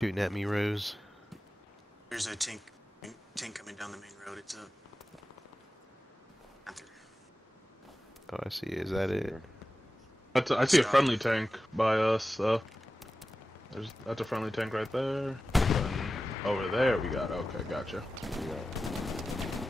Shooting at me, Rose. There's a tank tank coming down the main road. It's a Panther. Oh, I see. Is that it? That's a, I see a friendly tank by us. Uh, there's that's a friendly tank right there. And over there we got. Okay, gotcha.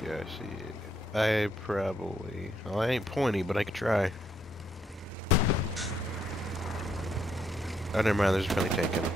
Yeah, I see it. I probably. Well, I ain't pointy, but I could try. Oh, never mind. There's a friendly tank coming.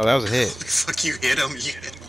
Oh, that was a hit. Fuck you hit him. You hit him.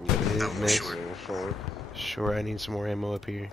What the That hit, was miss. Sure, I need some more ammo up here.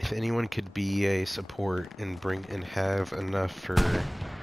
If anyone could be a support and bring and have enough for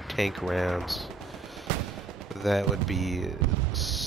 tank rounds, that would be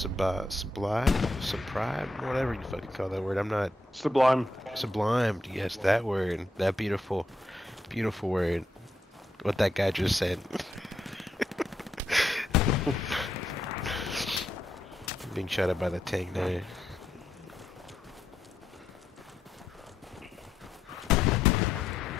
subi- sublime, sublime, whatever you fucking call that word. I'm not Sublime. sublimed. Yes, that word, that beautiful, beautiful word. What that guy just said. Being shot at by the tank now.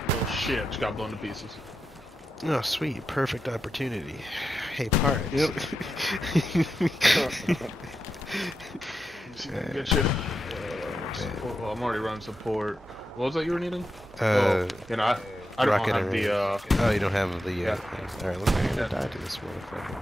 Oh shit! Just got blown to pieces. Oh, sweet. Perfect opportunity. Hey, parts. Yep. See I can get you. Uh, support. Well, I'm already running support. What was that you were needing? uh, oh, you know, I, I don't have array. the. Uh, oh, you don't have the, uh, Yeah. thing. Alright, look, I'm gonna Yeah. die to this motherfucker.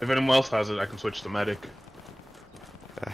if anyone else has it, I can switch to medic. Ah,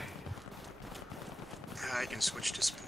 I can switch to spoon.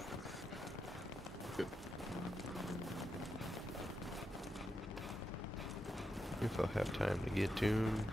If I'll have time to get tuned.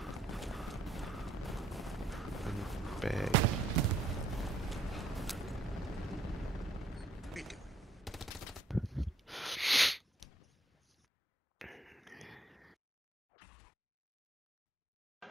And bag.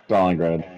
Are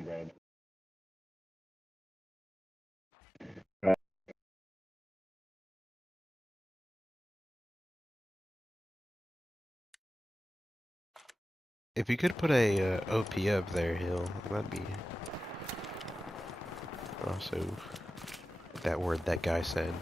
If you could put a uh, OP up there, Hill, that'd be also that word that guy said.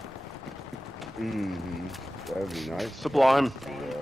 Mm-hmm. That'd be nice. Sublime.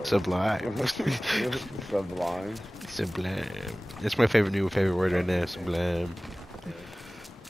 Sublime. Sublime. Sublime. That's my favorite new favorite word right now. Sublime.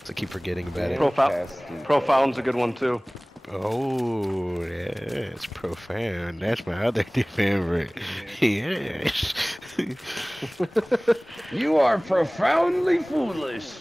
So I keep forgetting about it. Profound. Fantastic. Profound's a good one too. Oh, that's profound. That's my other new favorite. Yes. You are profoundly foolish.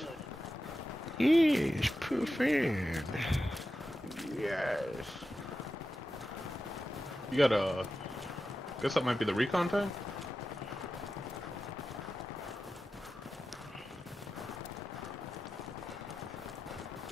yes, profound. Yes. You got a. Guess that might be the recon tank.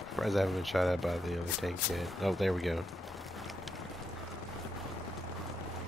Surprised I haven't been shot at by the other tank yet. Oh, there we go.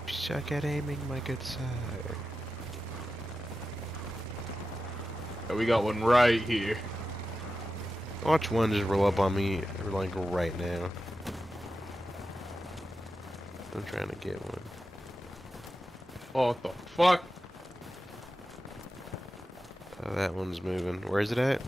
Suck at aiming, my good sir. Yeah, we got one right here. Watch one just roll up on me, like right now. I'm trying to get one. Oh, what the fuck? Oh, that one's moving. Where is it at?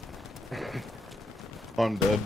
I'm dead.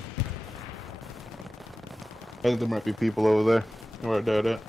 I think there might be people over there. Where I died at.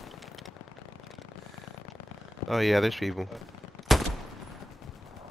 Oh yeah, there's people.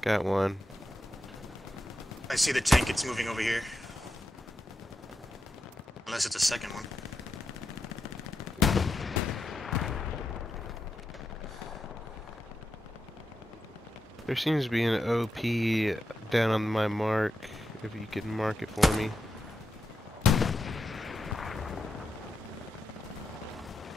Got one. I see the tank. It's moving over here. Unless it's a second one. There seems to be an OP down on my mark. If you could mark it for me.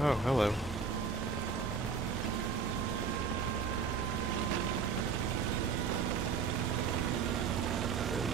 Oh, hello.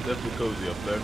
Definitely cozy up there.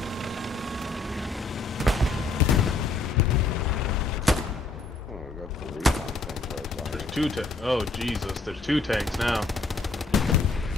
Oh, I got the recon tank There's two ta- Oh Jesus, there's two tanks now.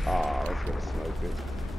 Ah, let's go smoke it.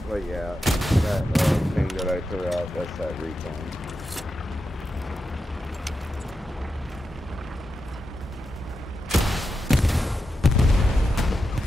But yeah, that uh, thing that I threw out, that's that recon.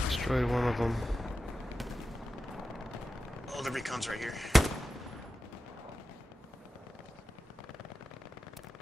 Destroyed one of them. The recons right here.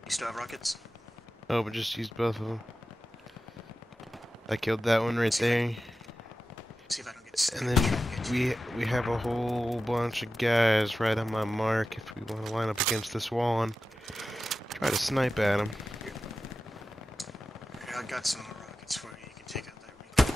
You still have rockets? Oh, but just used both of them. I killed that one right there. See if I don't get And then we we have a whole bunch of guys right on my mark if we want to line up against this wall and try to snipe at them. I got some more rockets for you. You can take out that recon.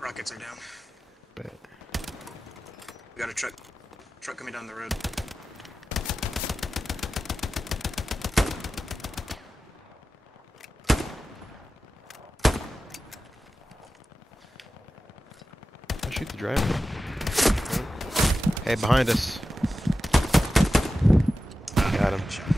Rockets are down. But We got a truck. Truck coming down the road. I shoot the driver. Hey, behind us. Got him. Shot.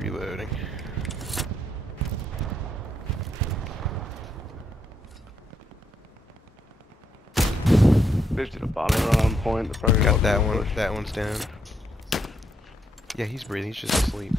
Reloading. Bitch did a bombing run on point. That's probably Got that one. pushed. That one's down. Yeah, he's breathing. He's just asleep.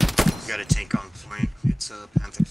We got a tank on point. It's a Panther.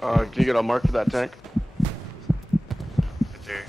Uh, can you get a mark for that tank? Right there.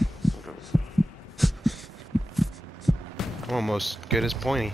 I'm almost good as pointy.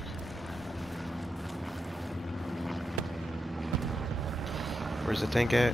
Where's the tank at?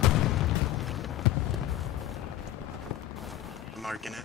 Marking it.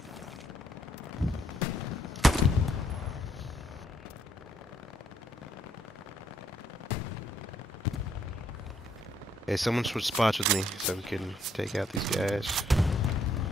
Hey, someone switch spots with me so we can take out these guys.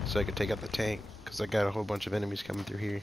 So I can take out the tank. Because I got a whole bunch of enemies coming through here.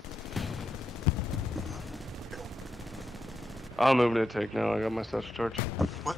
I'm moving to the tank now. I got my special charge. What?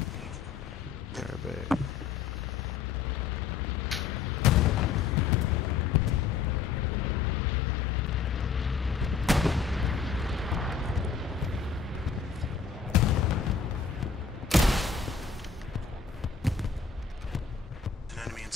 Alright, bet.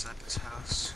An inside this house.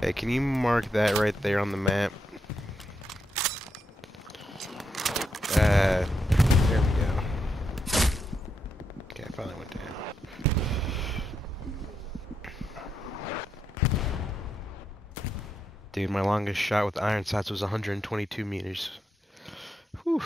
Hey, can you mark that right there on the map? Uh, there we go. Okay, I finally went down. Dude, my longest shot with iron sights was 122 meters. Whew.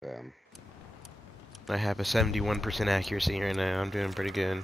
Damn. I have a 71% accuracy right now. I'm doing pretty good.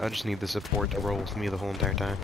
I just need the support to roll with me the whole entire time.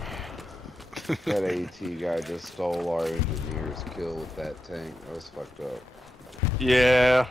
That AT guy just stole our engineer's kill with that tank. That was fucked up. Yeah.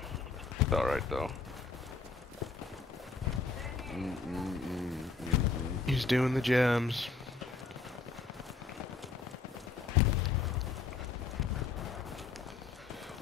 It's alright though. Mm, mm, mm, mm, mm. He's doing the gems.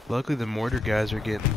Luckily, the mortar guys are getting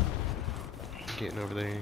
getting over there.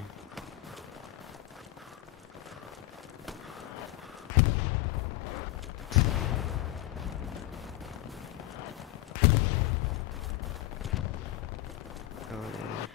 Oh, yeah.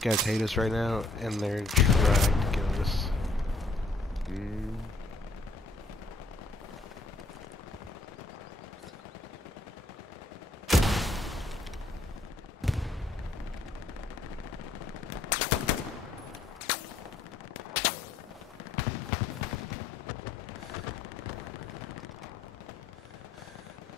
Guys hate us right now, and they're trying to kill us. Mm.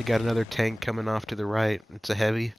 They got another tank coming off to the right. It's a heavy.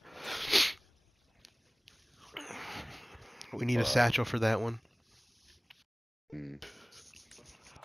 We need a satchel for that one. I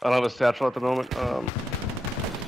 don't have a satchel at the moment. Um,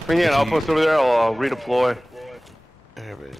bring me an If you- outpost over there. I'll uh, redeploy. Alright.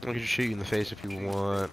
I can shoot you in the face if you want.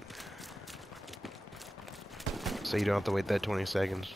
So you don't have to wait that 20 seconds.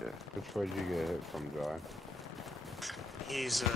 Yeah. Which way did you get hit from, Jai? He's, uh...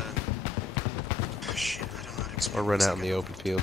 Shit, I don't know how to explain Or run out in the open field.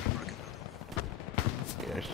Yes.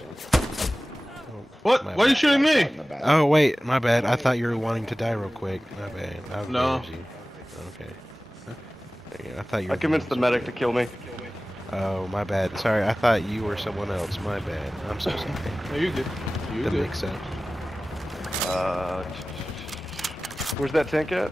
What? My Why are you shooting me? in the back. Oh wait, my bad. I thought you were wanting to die real quick. My bad. I No. believed you. Okay. Yeah, I thought you. I were convinced the medic to kill me. Oh, my bad. Sorry, I thought you were someone else. My bad. I'm so sorry. No, you good. You That good. makes sense. Uh, where's that tank at?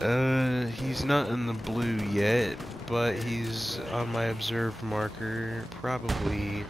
Uh, he's not in the blue yet, but he's on my observed marker, probably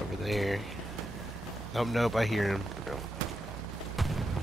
over there. Oh nope, I hear him.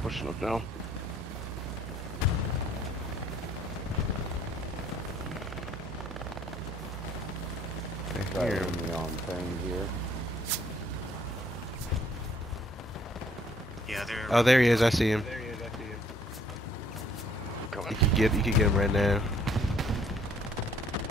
Pushing up now. I hear him. enemy on thing here. Yeah, they're... Oh, there he is. I see him. You could get, you could get him right now.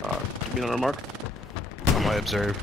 Uh, give me another mark. I my observe.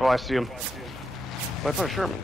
Oh, I see him. I thought Sherman.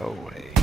Oh wait.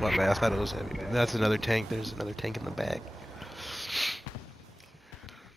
What man? I thought it was heavy. That's another tank. There's another tank in the back.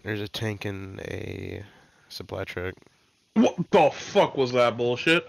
There's a tank in a supply truck. What the fuck was that bullshit?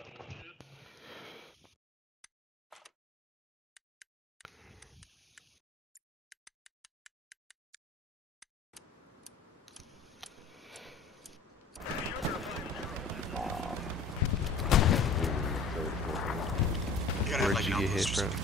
You gotta have, Where'd like, you get hit from? something.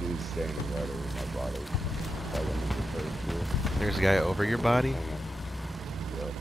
Dude's standing right over my body. I went into third floor. There's a guy over your body. Yep.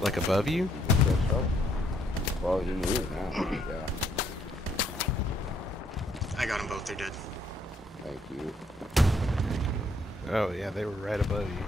Like above you? You can. Well, you knew it now. Yeah. I got them both, they're dead. Thank you. Oh yeah, they were right above you.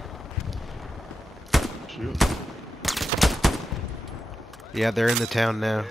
Shoot. Yeah, they're in the town now.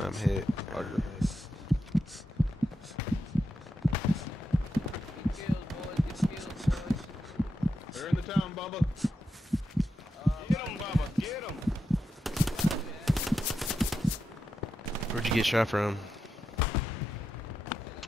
I'm hit. They're in the town, Bubba. Get him, Baba. Get him. Where'd you get shot from?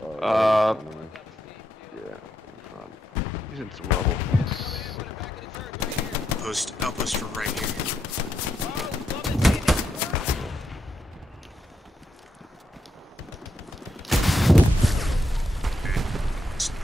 Oh, Uh, that was annoying. Yeah. Um, he's in some rubble. Post, outpost from right here.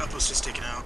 Outpost is taken out.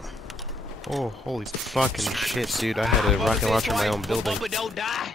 Oh, holy fucking shit, dude. I had a rocket launcher in my own building. Bubba don't die.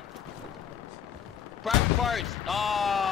Private parts. Ah, I was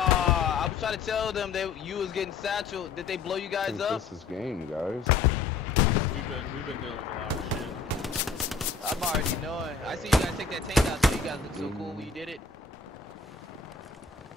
trying to tell them that you was getting satchel. Did they blow you guys think up? this is game, guys. We've been we've been dealing with a lot of shit. I'm already knowing. I see you guys take that tank out, so you guys look so cool when you did it.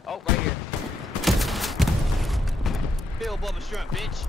Oh, right here. Bill Bubba Shrimp, bitch.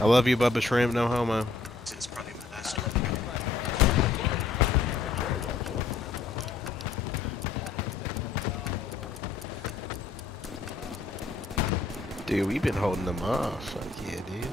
I love you, Bubba Shrimp, no homo. This is probably my last I one. love you, Bubba. Dude, we've been holding them off. Fuck yeah, dude.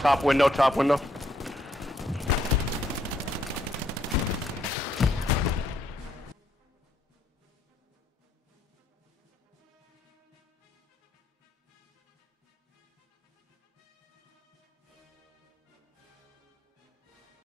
Top window, top window.